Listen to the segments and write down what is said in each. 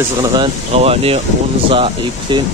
أزغنغان غواني ونزا يكتين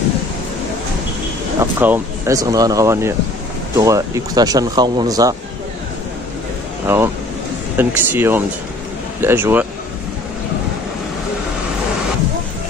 أقاوم أزغنغان غواني تو يكتاشن خاون ونزا. هاهم إنكسيهم الأجواء.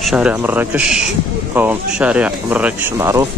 شارع مراكش. قوم شارع مراكش المعروف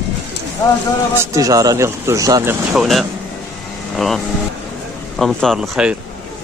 التجارة نيغ التجار نيغ الطحونة أمطار الخير.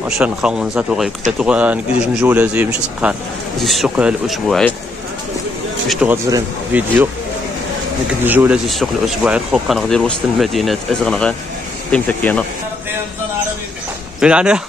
عشان نخون زاتو غيك تاتو غنقدر نجولة زي مش سقان زي السوق الأسبوعي. باش تغادرين فيديو. نقد الجولة زي السوق الأسبوعي. الخوقة نغدير وسط المدينة أزغنغان. قيمتها كاينة فين عليها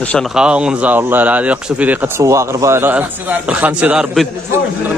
عشان خاون نزا والله العظيم قشتو في تسواق ربا الخانسي دار بيض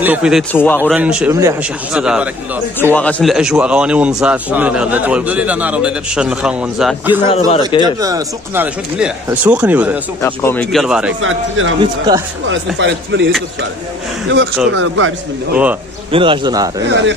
تو في ديك تسواق ولا مليح شي حد دار تسواقات الأجواء غواني ونزا من غلا الحمد لله نهار ولا عشان خاون نزا كي نهار بارك. إيه سوق نهار شوت مليح. سوقني ولا يا قومي قال بارك. يتقال. والله اسمع 8 شحال ايوا قشطوا الله بسم الله. من غاش نهار؟ يعني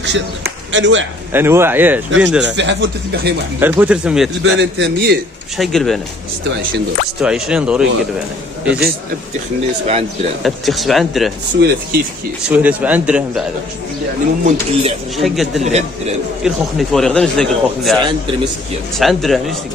أنواع. أنواع ياش فين درا؟ في حفون 300 محمد. 1300 البان انت 100 شحال قلبانه 26 دولار. 26 دوري قلبانه يجي؟ ابتي خلي 7 درهم أبتي 7 درهم السويله كيف كيف. سويلة 7 درهم بعد. يعني مو مدلع شحال قد اللي درهم يرخوخني توري غدا مزلاق الخوخني 9 درهم مسكين 9 درهم يستكيد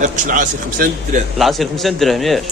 يقش العاصي 5 درهم العصير 5 درهم ياش.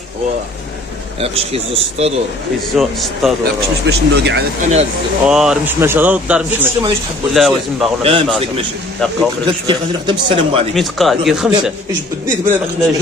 يقش كيزو 6 دولار يزو 6 دولار يقش مش باش نوقع على أنا آه مش مش هذا الدار مش السما مش ليش تحب ولا وزن باغ ولا لا مش مش ماشي دقة ثلاث كي خرج حتى السلام عليكم ميت قال قال خمسة. إيش بديت؟ بلا لا جب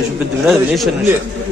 جب بنادم؟ ليش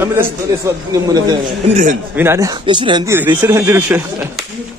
أما لا صدق من ندهن مين عليه يا شنو ندير ليش ندير وش والله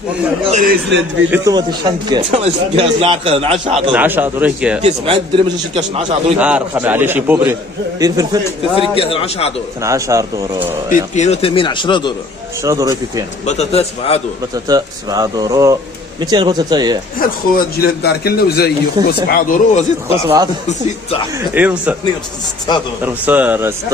يا سلام تبي الطوماط الشنكة جاز العقل 10 عضو 10 دوريك كيس مع درهم مش كاش 10 عضو عارف عليه شي بوبري دير فرفر فريق 10 عضو 12 دور بيبينو تمين 10 دور 10 دور بيبين بطاطا 7 دور بطاطا 7 دور 200 بطاطا ياه الخو تجي للدار كلنا وزي خو 7 دور وزيد خو سبعة دور. زيد طاح إيه وصل 6 دور ربصار 6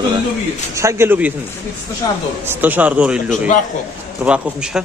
دور شحال قال له بيه 16 دور 16 دور اللوبي ربع خوك ربع خوك شحال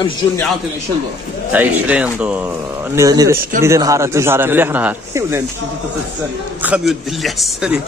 امس جوني عاطي 20 دور 20 دور اللي نهار التجاره مليح نهار ولا خميون حساني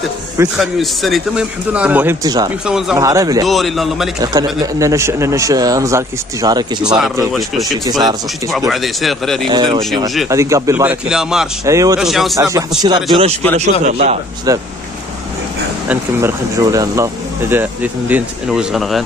خميون السنة المهم الحمد لله المهم التجارة. نهار مليح. دوري لا مالك ننش ننش نزار كيس التجاره كيس البارك كلشي كيس تفرج واش تبعوا على يسار غراري ولا وجه هذه قبل البركه لا مارش عايش يحفظ شي دار رشك كلا شكرا الله سلام نكمل خد جولة الله إذا ديت مدينة نوز غنغان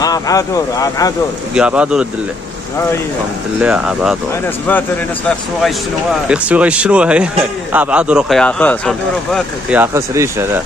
عام عادور عام عادور قابادور الدلة أيوه الدلة عبادور أنا سباتر أنا سلاخ سوغا الشنوا يخسو غي شنو هي عبادور قياقاس عادور باتر قياقاس ريش هذا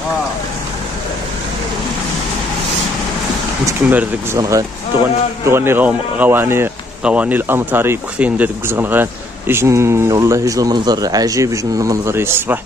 نتكمل ذيك زغنغان تغني تغني غو- غواني غواني الامطار كفين ذيك زغنغان يجن والله يجن المنظر عجيب يجن المنظر يصبح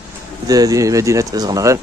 هذه مدينة زغنغان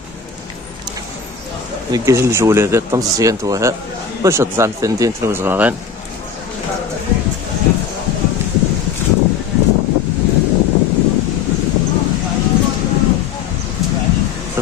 نلقاش الجولة ذا طمزيان توها. باش تزعم ثندين تنو زغنغان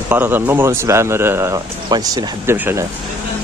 فرض النمر سبعة مر باي السنة حدا مش أنا.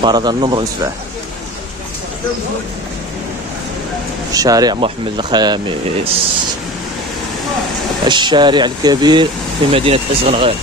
فرض النمر سبعة شارع محمد الخامس. الشارع الكبير في مدينة أزغنغان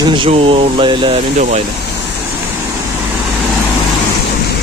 إيش نجو والله لا من دوم غايله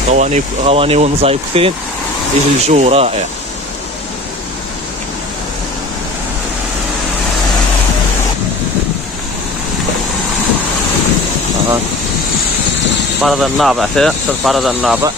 غواني غواني ونزاي كثير الجو رائع. فرض النابع ثا فرض النابع.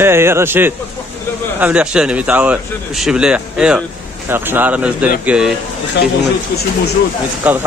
إيه يا رشيد. عملي حشاني بيتعاون وشي مليح. ايوا ناقش نهار الناس بداني كي موجود كلشي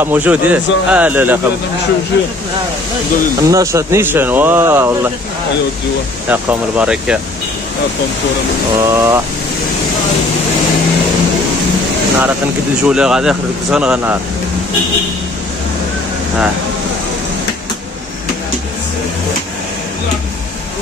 موجود إيه؟ آه لا لا خم. النشاط نيشان واه والله. يا قوم البركة. واه نهار كنقد الجوله غادي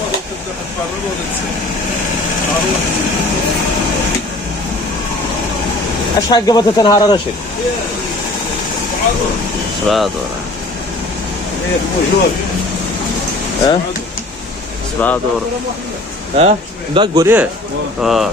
اخر كزغن غير نهار اشحال قبل تنهار رشيد. سبعة دور موجود ها سبعة دور ها؟ باك قولي آه.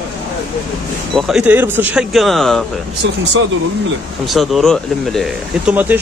واخا إيه ايتا يربصر شحال كان اخويا وصل خمسة دور الملك خمسة دورو المليح الطوماطيش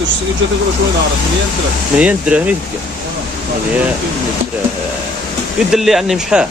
السيد جات شوية نعرف مليان ثلاثة مليان دراهم يتلقى مليان دراهم يدل لي عني شحال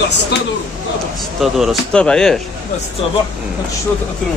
لا ستة دور ستة دورو ستة بعياش. لا ستة بح هاد الشروط أترو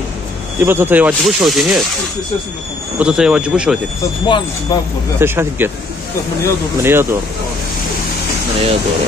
البطاطا شوتين ياك البطاطا يوجبوا شوتين تباب انت دور. ثمانية دور ثمانية دور.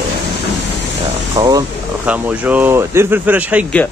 يا قوم رخا موجود دير فلفل شحال يلقى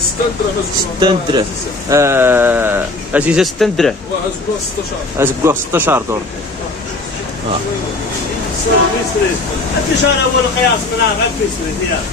ستة درهم ستة دراهم آه عزيزة ستة دراهم وعزبوا 16 ازبقوه 16 دور.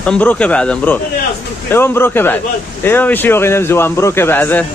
مبروك بعد مبروك ايوا مبروك بعد. ايوا ماشي غير مزوان مبروك بعد.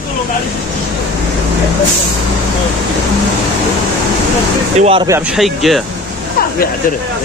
ايوا ربيع بشحال يلقى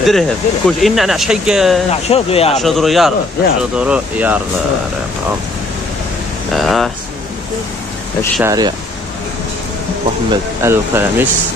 درهم. كوش إن أنا شحال يلقى 10 دولار 10 دولار 10 دولار آه. الشارع. محمد الخامس.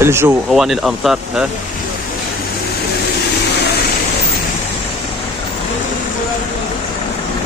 الجو غواني الأمطار ها.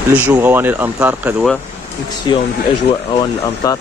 الجو غواني الأمطار قدوه نكسيهم الاجواء غواني الأمطار.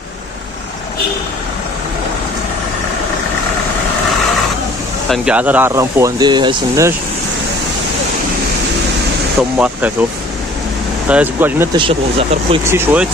غنقعد على الرامبوان دي هاي سناج ثم واتقيتو هاي زبقوا عجبنا التشات وزاخر خويا كسي شويت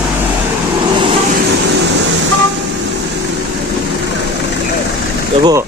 يابا.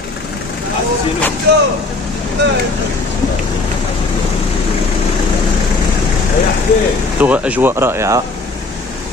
تغى أجواء رائعة.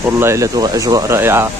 والله إلا تغى أجواء رائعة.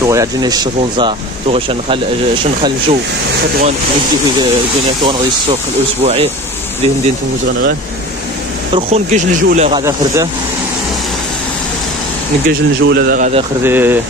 تغى يعجبني الشطونزا تغى شنخل شنخل الجو تغى ندي في الدنيا نغي السوق الأسبوعي. اللي مدينة مزغنغان رخو نكيج الجولة غادا خرده نكيج الجولة غادا خرده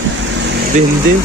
دي مدينة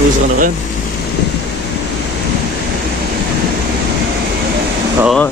مزغنغان آه.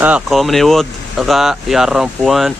آه قوم نيود غا يا الرمبوان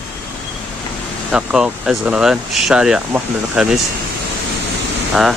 آه قوم ازغنغان الشارع محمد الخامس آه.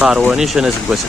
طاروانيش أنا زبوسة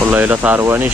والله إلا طاروانيش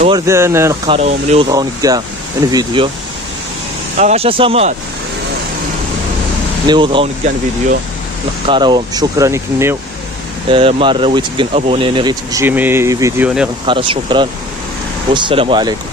ورد نقراو ملي وضعوا نكا فيديو اغاشا سمات نيو وضعوا نكا فيديو. نقراوهم. شكرا نكنيو مره ويتقن ابونيني غيتك جيمي فيديو ني غنقرا شكرا. والسلام عليكم.